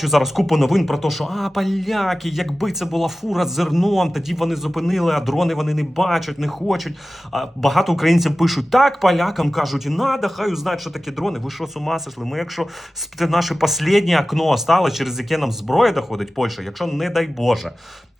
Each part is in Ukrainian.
зараз купу новин про те, що а поляки, якби це була фура з зерном, тоді б вони зупинили, а дрони вони не бачать, не хочуть. А багато українців пишуть так, полякам кажуть, і надо, хай узнають, що таке дрони. Ви що з ума сошли? Ми, якщо це наше останнє окно стало, через яке нам зброя доходить Польща, якщо не дай Боже.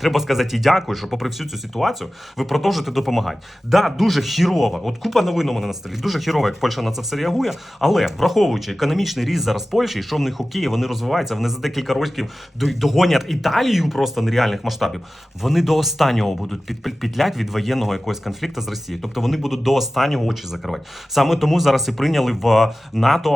Треба сказати і дякую, що попри всю цю ситуацію ви продовжуєте допомагати. Да, дуже хірово. От купа новин у мене на столі. Дуже хірово, як Польща на це все реагує. Але враховуючи економічний ріст зараз Польщі, що в них окей, вони розвиваються, вони за декілька років до- догонять Італію просто нереальних масштабів. Вони до останнього будуть під, підлять від воєнного якогось конфлікту з Росією. Тобто вони будуть до останнього очі закривати. Саме тому зараз і прийняли в НАТО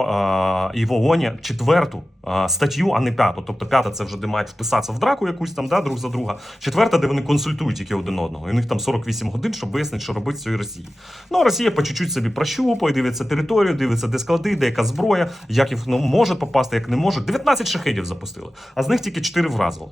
а, і в ООН четверту а, статтю, а не п'яту. Тобто п'ята це вже де мають вписатися в драку якусь там, да, друг за друга. Четверта, де вони консультують тільки один одного. І у них там 48 годин, щоб вияснити, що робити з цією Росією. Ну, а Росія по чуть-чуть собі прощупує, дивиться територію, дивиться, де склади, де яка зброя, як їх ну, може попасти, як не може. 19 шахедів запустили, а з них тільки 4 вразили.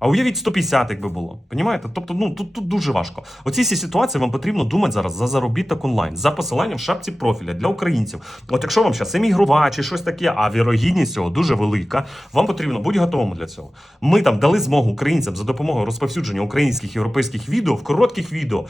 А уявіть 150, якби було. Понімаєте? Тобто, ну тут, тут дуже важко. Оці всі ситуації вам потрібно думати зараз за заробіток онлайн, за посиланням в шапці профіля для українців. От якщо вам зараз емігрувати чи щось таке, а вірогідність цього дуже велика, вам потрібно бути готовим для цього. Ми там дали змогу українцям за допомогою розповсюдження українських європейських відео в коротких відео,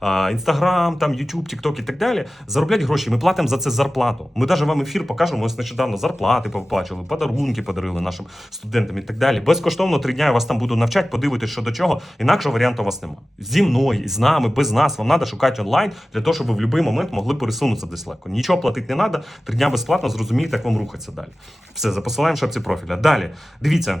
інстаграм, там Ютуб, Тікток і так далі. Зароблять гроші. Ми платимо за це зарплату. Ми навіть вам ефір покажемо. Ось нещодавно зарплати повиплачували, подарунки подарили нашим студентам і так далі. Безкоштовно три дня я вас там буду навчати, подивитись, що до чого. Інакшого варіанту у вас немає. Зі мною, з нами, без нас. Вам треба шукати онлайн для того, щоб ви в будь-який момент могли пересунутися десь легко. Нічого платити не треба. Три дня безплатно зрозумієте, як вам рухатися далі. Все, за посиланням шапці профіля. Далі, дивіться.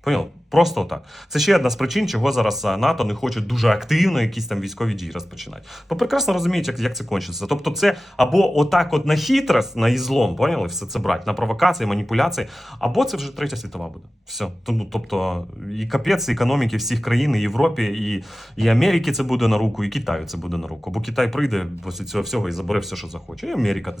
Понял? Просто отак. Це ще одна з причин, чого зараз НАТО не хоче дуже активно якісь там військові дії розпочинати. Бо прекрасно розуміють, як, як це кончиться. Тобто, це або отак, от на хитрость, на ізлом, поняли, все це брати, на провокації, маніпуляції, або це вже третя світова буде. Все. Тому, тобто, і капець економіки всіх країн, і Європі, і, і Америки це буде на руку, і Китаю це буде на руку. Бо Китай прийде після цього всього і забере все, що захоче. І Америка те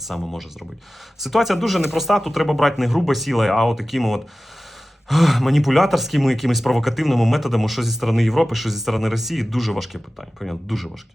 саме може зробити. Ситуація дуже непроста. Тут треба брати не грубо сілою, а от такими от маніпуляторськими якимись провокативними методами, що зі сторони Європи, що зі сторони Росії, дуже важке питання. Дуже важке.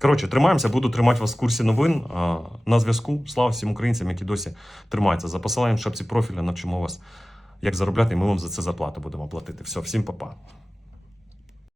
Коротше, тримаємося, буду тримати вас в курсі новин. На зв'язку. Слава всім українцям, які досі тримаються. За посиланням в шапці профіля навчимо вас, як заробляти, і ми вам за це зарплату будемо платити. Все, всім па-па.